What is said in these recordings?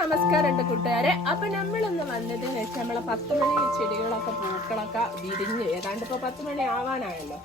നമസ്കാരം ഉണ്ട് കൂട്ടുകാരെ. അപ്പൊ നമ്മളൊന്ന് വന്നത് വെച്ചാൽ നമ്മളെ പത്ത് മണി ചെടികളൊക്കെ പൂക്കളൊക്കെ വിരിഞ്ഞ് ഏതാണ്ട് ഇപ്പൊ പത്ത് മണി ആവാനായല്ലോ.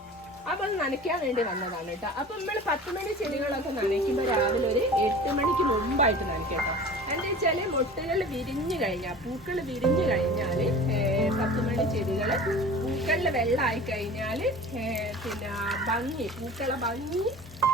അപ്പൊ നനയ്ക്കാൻ വേണ്ടി വന്നതാണ് കേട്ടോ. അപ്പൊ നമ്മൾ പത്ത് മണി ചെടികളൊക്കെ നനയ്ക്കുമ്പോൾ രാവിലെ ഒരു എട്ട് മണിക്ക് മുമ്പായിട്ട് നനയ്ക്കട്ടോ എന്താ വെച്ചാൽ മുട്ടുകൾ വിരിഞ്ഞു കഴിഞ്ഞാൽ പൂക്കൾ വിരിഞ്ഞു കഴിഞ്ഞാൽ പത്ത് മണി ചെടികൾ പൂക്കളിൽ വെള്ളമായി കഴിഞ്ഞാൽ പിന്നെ ഭംഗി പൂക്കളെ ഭംഗി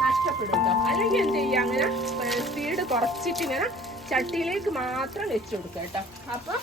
നഷ്ടപ്പെടും കേട്ടോ. അല്ലെങ്കിൽ എന്ത് ചെയ്യുക അങ്ങനെ സ്പീഡ് കുറച്ചിട്ട് ഇങ്ങനെ ചട്ടിയിലേക്ക് മാത്രം വെച്ചു കൊടുക്കുക കേട്ടോ. അപ്പൊ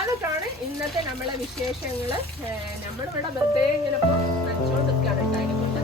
അതൊക്കെയാണ് ഇന്നത്തെ നമ്മളെ വിശേഷങ്ങൾ. ഏർ നമ്മളിവിടെ വെറുതെ ഇങ്ങനെ ഇപ്പൊ നനച്ചോണ്ടിരിക്കുകയാണ് കേട്ടോ അതിനെക്കൊണ്ട്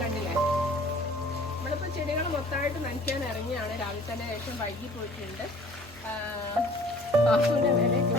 കണ്ടില്ലേ? നമ്മളിപ്പോ ചെടികൾ മൊത്തമായിട്ട് നനയ്ക്കാൻ ഇറങ്ങിയാണ്. രാവിലെ തന്നെ ശേഷം വൈകി പോയിട്ടുണ്ട്. ബാസുവിന്റെ മേലേക്ക്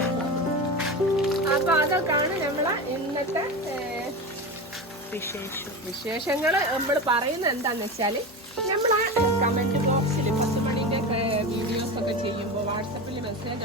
അപ്പൊ അതൊക്കെയാണ് നമ്മളെ ഇന്നത്തെ വിശേഷം. വിശേഷങ്ങൾ നമ്മൾ പറയുന്നത് എന്താന്ന് വെച്ചാൽ നമ്മൾ ആ കമന്റ്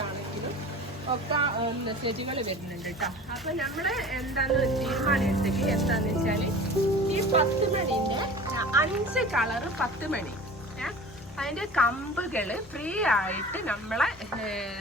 ആണെങ്കിലും ഒക്കെ മെസ്സേജുകൾ വരുന്നുണ്ട് കേട്ടോ അപ്പൊ നമ്മൾ എന്താന്ന് തീരുമാനം എടുത്തേക്ക് എന്താന്ന് വെച്ചാൽ ഈ പത്ത് മണിന്റെ അഞ്ച് കളറ് പത്ത് മണി? അതിന്റെ കമ്പുകൾ ഫ്രീ ആയിട്ട് നമ്മളെ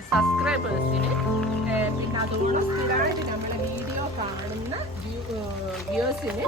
സബ്സ്ക്രൈബേഴ്സിന് പിന്നെ അതുപോലെ സ്ഥിരമായിട്ട് നമ്മളെ വീഡിയോ കാണുന്ന വ്യൂവേഴ്സിന്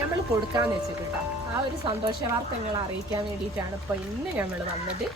നമ്മൾ കൊടുക്കാന്ന് വെച്ചിട്ട് ആ ഒരു സന്തോഷ വാർത്ത നിങ്ങളെ അറിയിക്കാൻ വേണ്ടിയിട്ടാണ് ഇപ്പൊ ഇന്ന് നമ്മൾ വന്നത്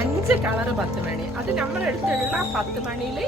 അഞ്ച് കളറ് പത്ത് മണി. അത് നമ്മുടെ അടുത്തുള്ള പത്ത് മണിയിൽ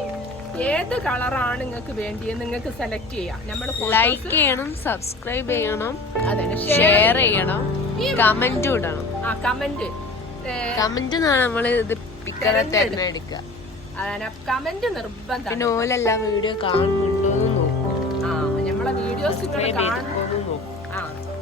ഏത് കളറാണ് നിങ്ങൾക്ക് വേണ്ടിയെന്ന് നിങ്ങൾക്ക് സെലക്ട് ചെയ്യാം. നമ്മൾ ലൈക്ക് ചെയ്യണം സബ്സ്ക്രൈബ് ചെയ്യണം അതന്നെ ഷെയർ ചെയ്യണം. കമന്റ് ഇടണം. ആ കമന്റ് കമന്റ് നമ്മൾ ഇത് പിക്കറെ തിരഞ്ഞെടുക്കുക കമന്റ് നിർബന്ധം. പിന്നെ ഓലെല്ലാം വീഡിയോ കാണുന്നുണ്ടോ എന്ന് നോക്കും. ആ നമ്മളെ വീഡിയോസ് കാണുന്നു നോക്കും.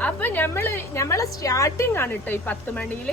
അപ്പൊ നമ്മൾ നമ്മളെ സ്റ്റാർട്ടിങ് ആണ് കേട്ടോ ഈ പത്ത് മണിയിൽ.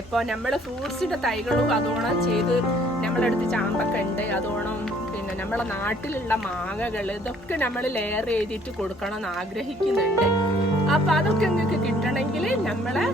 ഇപ്പൊ നമ്മൾ ഫ്രൂട്ട്സിന്റെ തൈകളും അതോണം ചെയ്ത് നമ്മളെ അടുത്ത് ചാമ്പക്ക ഉണ്ട്. അതോണം പിന്നെ നമ്മളെ നാട്ടിലുള്ള മാങ്ങകൾ ഇതൊക്കെ നമ്മൾ ലെയർ ചെയ്തിട്ട് കൊടുക്കണം എന്ന് ആഗ്രഹിക്കുന്നുണ്ട് അപ്പൊ അതൊക്കെ നിങ്ങൾക്ക് കിട്ടണമെങ്കിൽ നമ്മളെ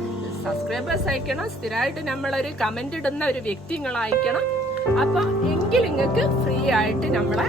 സബ്സ്ക്രൈബേഴ്സ് അയക്കണം. സ്ഥിരമായിട്ട് നമ്മളൊരു കമന്റ് ഇടുന്ന ഒരു വ്യക്തി നിങ്ങൾ അയക്കണം. അപ്പൊ എങ്കിൽ നിങ്ങൾക്ക് ഫ്രീ ആയിട്ട് നമ്മളെ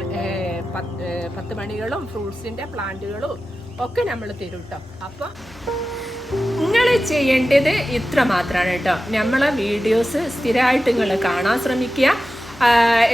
പത്ത് പത്ത് മണികളും ഫ്രൂട്ട്സിന്റെ പ്ലാന്റുകളും ഒക്കെ നമ്മൾ തരും കേട്ടോ അപ്പൊ നിങ്ങൾ ചെയ്യേണ്ടത് ഇത്ര മാത്രമാണ് കേട്ടോ നമ്മളെ വീഡിയോസ് സ്ഥിരമായിട്ട് നിങ്ങൾ കാണാൻ ശ്രമിക്കുക.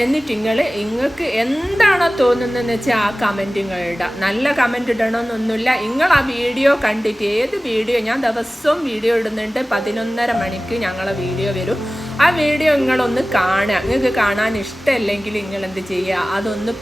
എന്നിട്ട് നിങ്ങൾ നിങ്ങൾക്ക് എന്താണോ തോന്നുന്നതെന്ന് വെച്ചാൽ ആ കമന്റ് നിങ്ങൾ ഇടാം. നല്ല കമന്റ് ഇടണമെന്നൊന്നുമില്ല നിങ്ങൾ ആ വീഡിയോ കണ്ടിട്ട് ഏത് വീഡിയോ ഞാൻ ദിവസവും വീഡിയോ ഇടുന്നുണ്ട്. പതിനൊന്നര മണിക്ക് ഞങ്ങളെ വീഡിയോ വരും. ആ വീഡിയോ നിങ്ങളൊന്ന് കാണുക. നിങ്ങൾക്ക് കാണാൻ ഇഷ്ടമല്ലെങ്കിൽ നിങ്ങൾ എന്ത് ചെയ്യുക? അതൊന്ന്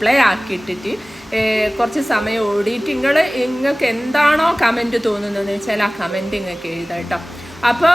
പ്ലേ ആക്കിയിട്ടിട്ട് കുറച്ച് സമയം ഓടിയിട്ട് നിങ്ങൾ നിങ്ങൾക്ക് എന്താണോ കമന്റ് തോന്നുന്നതെന്ന് വെച്ചാൽ ആ കമന്റ് നിങ്ങൾക്ക് എഴുതാം കേട്ടോ. അപ്പോൾ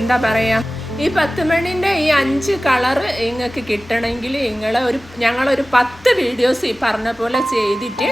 എന്താ പറയുക ഈ പത്ത് മണിന്റെ ഈ അഞ്ച് കളറ് നിങ്ങൾക്ക് കിട്ടണമെങ്കിൽ നിങ്ങൾ ഒരു ഞങ്ങളൊരു പത്ത് വീഡിയോസ് ഈ പറഞ്ഞ പോലെ ചെയ്തിട്ട്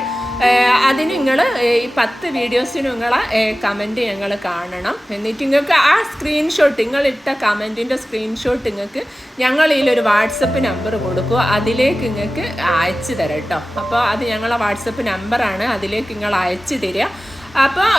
അതിന് നിങ്ങൾ ഈ പത്ത് വീഡിയോസിന് നിങ്ങളെ കമന്റ് ഞങ്ങൾ കാണണം. എന്നിട്ട് നിങ്ങൾക്ക് ആ സ്ക്രീൻഷോട്ട് നിങ്ങൾ ഇട്ട കമന്റിന്റെ സ്ക്രീൻഷോട്ട് നിങ്ങൾക്ക് ഞങ്ങൾ ഇതിലൊരു വാട്സപ്പ് നമ്പർ കൊടുക്കുക അതിലേക്ക് നിങ്ങൾക്ക് അയച്ചു തരാം കേട്ടോ അപ്പോൾ അത് ഞങ്ങളെ വാട്സപ്പ് നമ്പറാണ് അതിലേക്ക് നിങ്ങൾ അയച്ചു തരിക അപ്പോൾ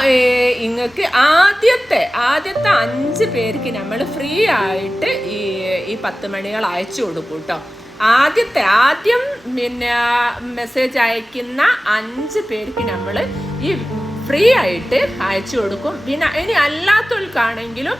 നിങ്ങൾക്ക് ആദ്യത്തെ ആദ്യത്തെ അഞ്ച് പേർക്ക് നമ്മൾ ഫ്രീ ആയിട്ട് ഈ ഈ പത്ത് മണികൾ അയച്ചു കൊടുക്കും കേട്ടോ ആദ്യത്തെ ആദ്യം പിന്നെ മെസ്സേജ് അയക്കുന്ന അഞ്ച് പേർക്ക് നമ്മൾ ഈ ഫ്രീ ആയിട്ട് അയച്ചു കൊടുക്കും. പിന്നെ ഇനി അല്ലാത്തവർക്കാണെങ്കിലും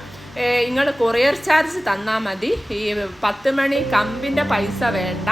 നിങ്ങൾ കൊറിയർ ചാർജ് തന്നാൽ മതി. ഈ പത്ത് മണി കമ്പിന്റെ പൈസ വേണ്ട.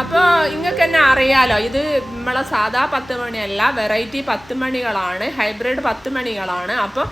അപ്പോൾ നിങ്ങൾക്ക് തന്നെ അറിയാലോ ഇത് നമ്മളെ സാധാ പത്ത് മണിയല്ല വെറൈറ്റി പത്ത് മണികളാണ് ഹൈബ്രിഡ് പത്ത് മണികളാണ്. അപ്പോൾ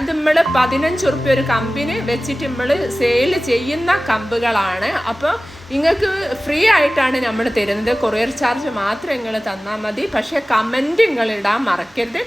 ഇത് നമ്മൾ പതിനഞ്ച് ഉറുപ്പ്യ ഒരു കമ്പിന് വെച്ചിട്ട് നമ്മൾ സെയിൽ ചെയ്യുന്ന കമ്പുകളാണ്. അപ്പോൾ നിങ്ങൾക്ക് ഫ്രീ ആയിട്ടാണ് നമ്മൾ തരുന്നത്. കൊറിയർ ചാർജ് മാത്രം നിങ്ങൾ തന്നാൽ മതി. പക്ഷേ കമന്റ് നിങ്ങൾ ഇടാൻ മറക്കരുത്.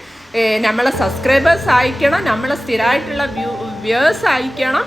നമ്മളെ സബ്സ്ക്രൈബേഴ്സ് അയക്കണം നമ്മളെ സ്ഥിരമായിട്ടുള്ള വ്യൂ വ്യൂവേഴ്സ് അയക്കണം.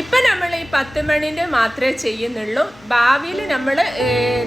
ഇപ്പം നമ്മൾ ഈ പത്ത് മണിന്റെ മാത്രമേ ചെയ്യുന്നുള്ളൂ. ഭാവിയിൽ നമ്മൾ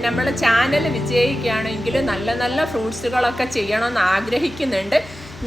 നമ്മളെ ചാനൽ വിജയിക്കുകയാണെങ്കിൽ നല്ല നല്ല ഫ്രൂട്ട്സുകളൊക്കെ ചെയ്യണമെന്ന് ആഗ്രഹിക്കുന്നുണ്ട്.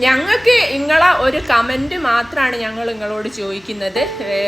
ഞങ്ങൾക്ക് നിങ്ങളെ ഒരു കമന്റ് മാത്രമാണ് ഞങ്ങൾ നിങ്ങളോട് ചോദിക്കുന്നത്.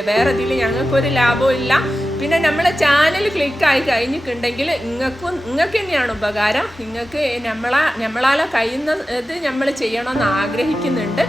വേറെ ഇതിൽ ഞങ്ങൾക്കൊരു ലാഭവും ഇല്ല. പിന്നെ നമ്മളെ ചാനൽ ക്ലിക്ക് ആയി കഴിഞ്ഞിട്ടുണ്ടെങ്കിൽ നിങ്ങൾക്കും നിങ്ങൾക്ക് തന്നെയാണ് ഉപകാരം. നിങ്ങൾക്ക് നമ്മളെ നമ്മളാലെ കഴിയുന്ന ഇത് നമ്മൾ ചെയ്യണമെന്ന് ആഗ്രഹിക്കുന്നുണ്ട്.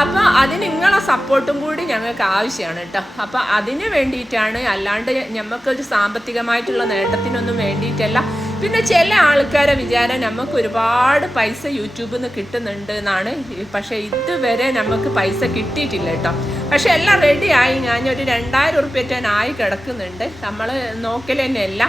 അപ്പോൾ അതിന് നിങ്ങളെ സപ്പോർട്ടും കൂടി ഞങ്ങൾക്ക് ആവശ്യമാണ് കേട്ടോ. അപ്പോൾ അതിന് വേണ്ടിയിട്ടാണ് അല്ലാണ്ട് ഞമ്മക്കൊരു സാമ്പത്തികമായിട്ടുള്ള നേട്ടത്തിനൊന്നും വേണ്ടിയിട്ടല്ല. പിന്നെ ചില ആൾക്കാരെ വിചാരം നമുക്ക് ഒരുപാട് പൈസ യൂട്യൂബിൽ നിന്ന് കിട്ടുന്നുണ്ട് എന്നാണ്. പക്ഷേ ഇതുവരെ നമുക്ക് പൈസ കിട്ടിയിട്ടില്ല കേട്ടോ. പക്ഷെ എല്ലാം റെഡിയായി ഒരു രണ്ടായിരം ഉറുപ്പ്യറ്റാൻ ആയി കിടക്കുന്നുണ്ട്. നമ്മൾ നോക്കൽ തന്നെയല്ല.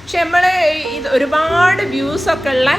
പക്ഷെ നമ്മൾ ഇത് ഒരുപാട് വ്യൂസൊക്കെ ഉള്ള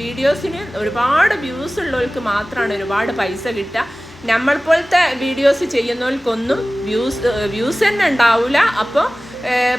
വീഡിയോസിന് ഒരുപാട് വ്യൂസ് ഉള്ളവർക്ക് മാത്രമാണ് ഒരുപാട് പൈസ കിട്ടുക. നമ്മൾ പോലത്തെ വീഡിയോസ് ചെയ്യുന്നവർക്കൊന്നും വ്യൂസ് വ്യൂസ് തന്നെ ഉണ്ടാവില്ല അപ്പോൾ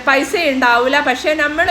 പൈസ ഉണ്ടാവില്ല പക്ഷേ നമ്മൾ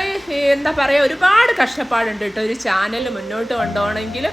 എന്താ പറയുക ഒരുപാട് കഷ്ടപ്പാടുണ്ട് കേട്ടോ. ഒരു ചാനൽ മുന്നോട്ട് കൊണ്ടുപോകണമെങ്കിൽ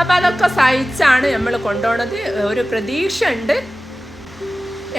അപ്പോൾ അതൊക്കെ സഹിച്ചാണ് നമ്മൾ കൊണ്ടുപോകുന്നത്. ഒരു പ്രതീക്ഷ ഉണ്ട്.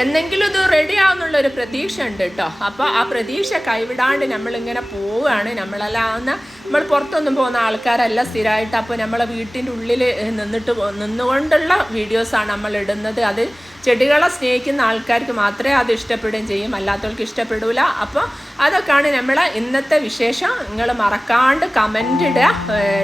എന്നെങ്കിലും ഇത് റെഡി ആവുന്നുള്ള ഒരു പ്രതീക്ഷ ഉണ്ട് കേട്ടോ അപ്പോൾ ആ പ്രതീക്ഷ കൈവിടാണ്ട് നമ്മളിങ്ങനെ പോവുകയാണ്. നമ്മളെല്ലാം നമ്മൾ പുറത്തൊന്നും പോകുന്ന ആൾക്കാരല്ല സ്ഥിരമായിട്ട്. അപ്പോൾ നമ്മളെ വീട്ടിന്റെ ഉള്ളിൽ നിന്നിട്ട് നിന്നുകൊണ്ടുള്ള വീഡിയോസാണ് നമ്മൾ ഇടുന്നത്. അത് ചെടികളെ സ്നേഹിക്കുന്ന ആൾക്കാർക്ക് മാത്രമേ അത് ഇഷ്ടപ്പെടുകയും ചെയ്യും. അല്ലാത്തവർക്ക് ഇഷ്ടപ്പെടില്ല അപ്പോൾ അതൊക്കെയാണ് നമ്മൾ ഇന്നത്തെ വിശേഷം. നിങ്ങൾ മറക്കാണ്ട് കമന്റ് ഇടുക.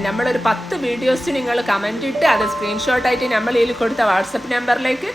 നമ്മളൊരു പത്ത് വീഡിയോസ് നിങ്ങൾ കമന്റ് ഇട്ട് അത് സ്ക്രീൻഷോട്ടായിട്ട് നമ്മൾ ഇതിൽ കൊടുത്ത വാട്സപ്പ് നമ്പറിലേക്ക്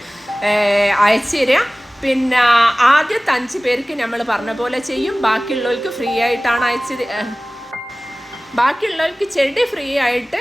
അയച്ചു തരിക പിന്നെ ആദ്യത്തെ അഞ്ച് പേർക്ക് നമ്മൾ പറഞ്ഞ പോലെ ചെയ്യും. ബാക്കിയുള്ളവർക്ക് ഫ്രീ ആയിട്ടാണ് അയച്ചത് ബാക്കിയുള്ളവർക്ക് ചെടി ഫ്രീ ആയിട്ട്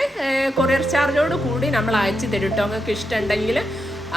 കൊറിയർ ചാർജോട് കൂടി നമ്മൾ അയച്ചു തരും കേട്ടോ നിങ്ങൾക്ക് ഇഷ്ടമുണ്ടെങ്കിൽ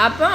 അപ്പോൾ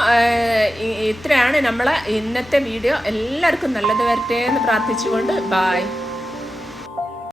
ഇത്രയാണ് നമ്മളെ ഇന്നത്തെ വീഡിയോ. എല്ലാവർക്കും നല്ലത് വരട്ടെ എന്ന് പ്രാർത്ഥിച്ചുകൊണ്ട്. ബായ്